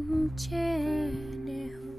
चैन हो,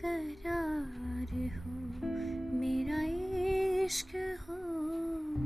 करार हो, मेरा इश्क हो,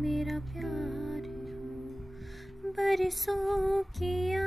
मेरा प्यार हो, बरसों किया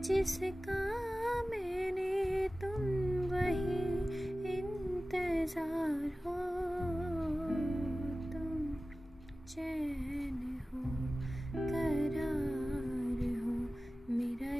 जिसका मैंने तुम वही इंतज़ार हो, तुम चैन हो, करार हो, मेरा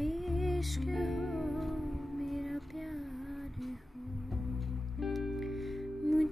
इश्क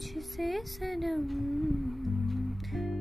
मुझसे सनम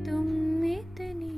तुम इतनी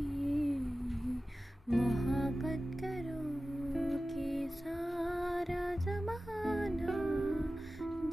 मोहब्बत करो कि सारा जमाना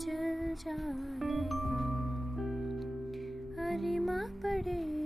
जल जाए। अरे माँ पड़े